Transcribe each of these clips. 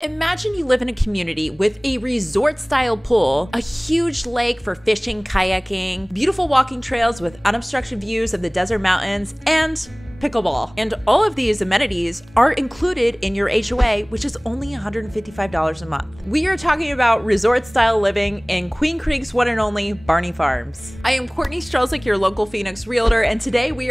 Imagine you live in a community with a resort style pool, a huge lake for fishing, kayaking, beautiful walking trails with unobstructed views of the desert mountains, and pickleball. And all of these amenities are included in your HOA, which is only $155 a month. We are talking about resort style living in Queen Creek's one and only Barney Farms. I am Courtney Strzelczyk, your local Phoenix realtor, and today we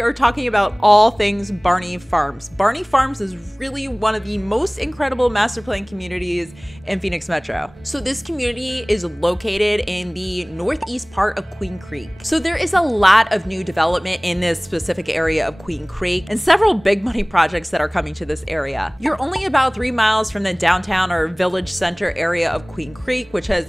are talking about all things Barney Farms. Barney Farms is really one of the most incredible master plan communities in Phoenix Metro. So this community is located in the northeast part of Queen Creek. So there is a lot of new development in this specific area of Queen Creek and several big money projects that are coming to this area. You're only about three miles from the downtown or village center area of Queen Creek, which has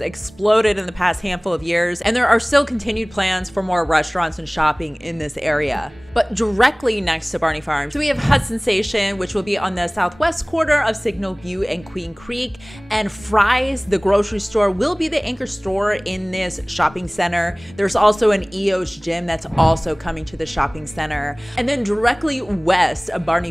exploded in the past handful of years, and there are still continued plans for more restaurants and shopping in this area but directly next to Barney Farms. So we have Hudson Station, which will be on the southwest corner of Signal Butte and Queen Creek, and Fry's, the grocery store, will be the anchor store in this shopping center. There's also an EOS gym that's also coming to the shopping center. And then directly west of Barney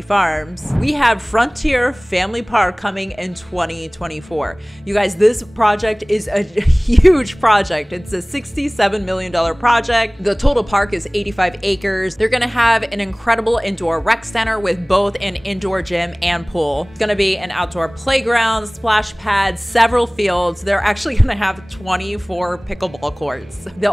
Farms, we have Frontier Family Park coming in 2024. You guys, this project is a huge project. It's a $67 million project. The total park is 85 acres. They're gonna have an incredible indoor rec center with both an indoor gym and pool. It's gonna be an outdoor playground, splash pad, several fields. They're actually gonna have 24 pickleball courts. They'll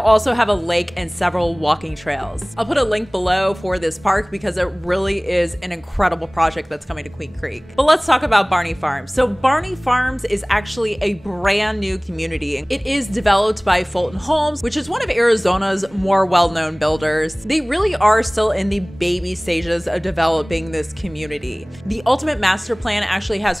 also have a lake and several walking trails. I'll put a link below for this park because it really is an incredible project that's coming to Queen Creek. But let's talk about Barney Farms. So Barney Farms is actually a brand new community. It is developed by Fulton Homes, which is one of Arizona's more well-known builders. They really are still in the baby stages of developing this community. The Ultimate Master Plan actually has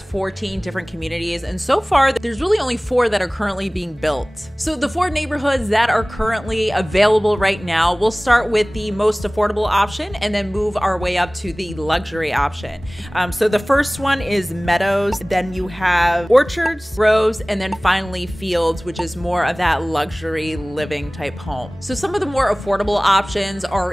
14 different communities, and so far, there's really only four that are currently being built. So the four neighborhoods that are currently available right now, we'll start with the most affordable option and then move our way up to the luxury option. Um, so the first one is Meadows, then you have Orchards, Groves, and then finally Fields, which is more of that luxury living type home. So some of the more affordable options are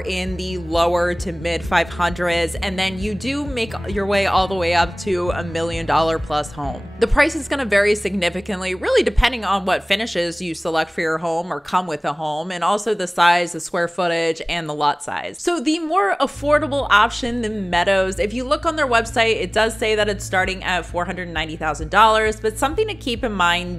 in the lower to mid 500s, and then you do make your way all the way up to a million dollar plus home. The price is going to vary significantly, really depending on what finishes you select for your home or come with a home, and also the size, the square footage, and the lot size. So the more affordable option, the Meadows, if you look on their website, it does say that it's starting at $490,000, but something to keep in mind,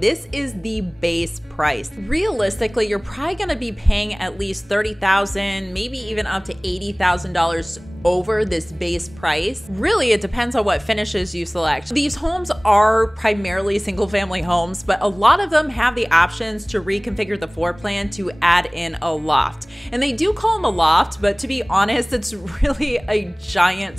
this is the base price. Realistically, you're probably to be paying at least 30,000, maybe even up to $80,000 over this base price. Really, it depends on what finishes you select. These homes are primarily single family homes, but a lot of them have the options to reconfigure the floor plan to add in a loft. And they do call them a loft, but to be honest, it's really a giant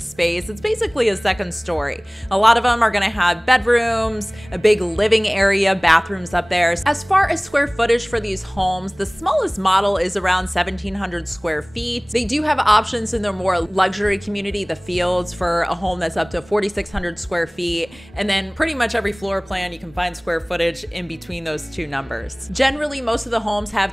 space. It's basically a second story. A lot of them are gonna have bedrooms, a big living area, bathrooms up there. As far as square footage for these homes, the smallest model is around 1700 square feet. They do have options in their more luxury luxury community, the Fields, for a home that's up to 4,600 square feet. And then pretty much every floor plan, you can find square footage in between those two numbers. Generally, most of the homes have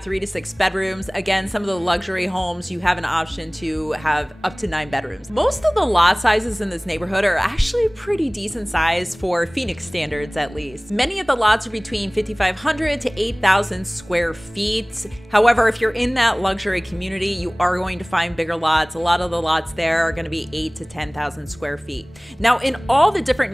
three to six bedrooms. Again, some of the luxury homes, you have an option to have up to nine bedrooms. Most of the lot sizes in this neighborhood are actually pretty decent size for Phoenix standards, at least. Many of the lots are between 5,500 to 8,000 square feet. However, if you're in that luxury community, you are going to find bigger lots. A lot of the lots there there are going to be 8 to 10,000 square feet. Now, in all the different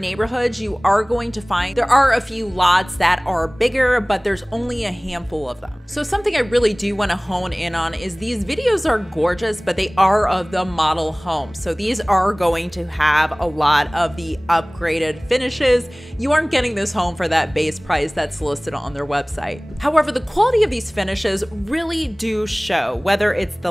neighborhoods, you are going to find there are a few lots that are bigger, but there's only a handful of them. So something I really do want to hone in on is these videos are gorgeous, but they are of the model home. So these are going to have a lot of the upgraded finishes. You aren't getting this home for that base price that's listed on their website. However, the quality of these finishes really do show, whether it's the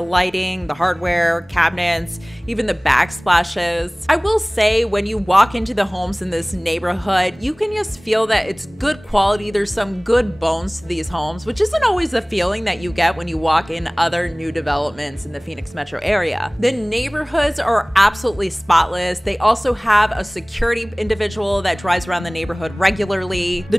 lighting, the hardware, cabinets, even the backsplashes. I will say when you walk into the homes in this neighborhood, you can just feel that it's good quality. There's some good bones to these homes, which isn't always the feeling that you get when you walk in other new developments in the Phoenix metro area. The neighborhoods are absolutely spotless. They also have a security individual that drives around the neighborhood regularly. The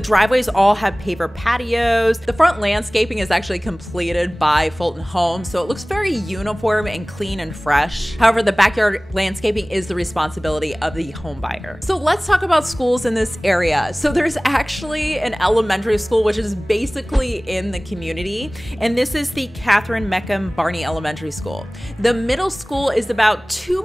driveways all have paver patios. The front landscaping is actually completed by Fulton Homes, so it looks very uniform and clean and fresh. However, the back backyard landscaping is the responsibility of the home buyer. So let's talk about schools in this area. So there's actually an elementary school which is basically in the community, and this is the Katherine Mecham Barney Elementary School. The middle school is about two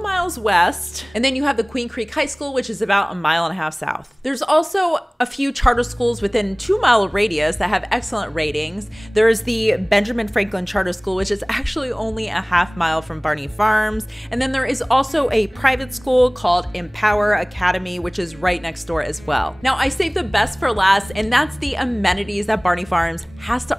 miles west, and then you have the Queen Creek High School, which is about a mile and a half south. There's also a few charter schools within two mile radius that have excellent ratings. There's the Benjamin Franklin Charter School, which is actually only a half mile from Barney Farms. And then there is also a private school called Empower Academy, which is right next door as well. Now, I saved the best for last, and that's the amenities that Barney Farms has to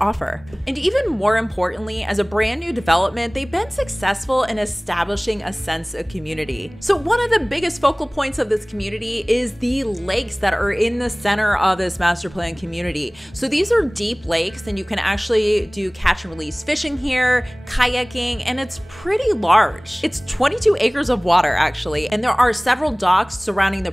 offer. And even more importantly, as a brand new development, they've been successful in establishing a sense of community. So, one of the biggest focal points of this community is the lakes that are in the center of this master plan community. So, these are deep lakes, and you can actually do catch and release fishing here, kayaking, and it's pretty large. It's 22 acres of water, actually, and there are several docks surrounding the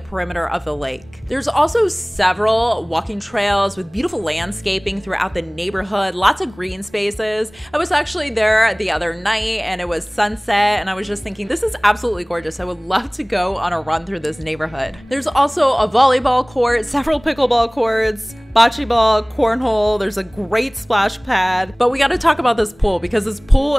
perimeter of the lake. There's also several walking trails with beautiful landscaping throughout the neighborhood, lots of green spaces. I was actually there the other night and it was sunset, and I was just thinking, this is absolutely gorgeous. I would love to go on a run through this neighborhood. There's also a volleyball court, several pickleball courts, bocce ball, cornhole. There's a great splash pad. But we got to talk about this pool because this pool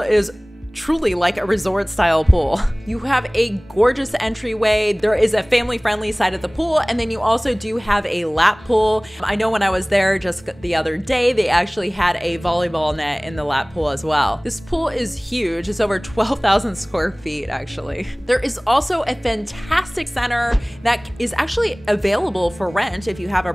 is truly like a resort style pool. You have a gorgeous entryway. There is a family friendly side of the pool, and then you also do have a lap pool. I know when I was there just the other day, they actually had a volleyball net in the lap pool as well. This pool is huge. It's over 12,000 square feet, actually. There is also a fantastic center that is actually available for rent if you have a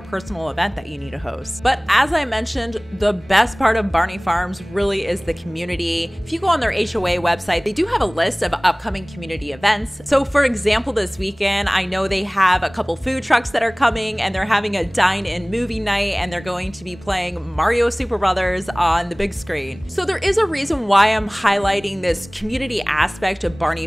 personal event that you need to host. But as I mentioned, the best part of Barney Farms really is the community. If you go on their HOA website, they do have a list of upcoming community events. So, for example, this weekend, I know they have a couple food trucks that are coming and they're having a dine in movie night and they're going to be playing Mario Super Brothers on the big screen. So, there is a reason why I'm highlighting this community aspect of Barney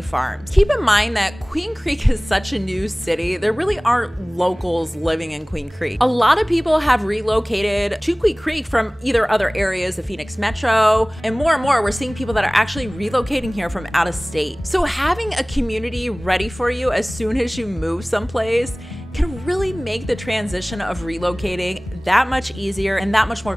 Farms. Keep in mind that Queen Creek is such a new city, there really aren't locals living in Queen Creek. A lot of people have relocated to Queen Creek from either other areas of Phoenix Metro, and more and more, we're seeing people that are actually relocating here from out of state. So having a community ready for you as soon as you move someplace can really make the transition of relocating that much easier and that much more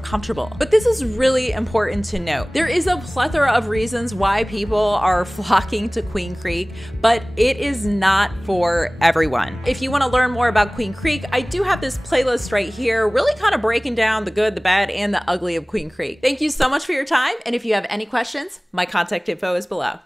comfortable. But this is really important to note. There is a plethora of reasons why people are flocking to Queen Creek, but it is not for everyone. If you want to learn more about Queen Creek, I do have this playlist right here, really kind of breaking down the good, the bad, and the ugly of Queen Creek. Thank you so much for your time. And if you have any questions, my contact info is below.